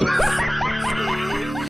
Thanks.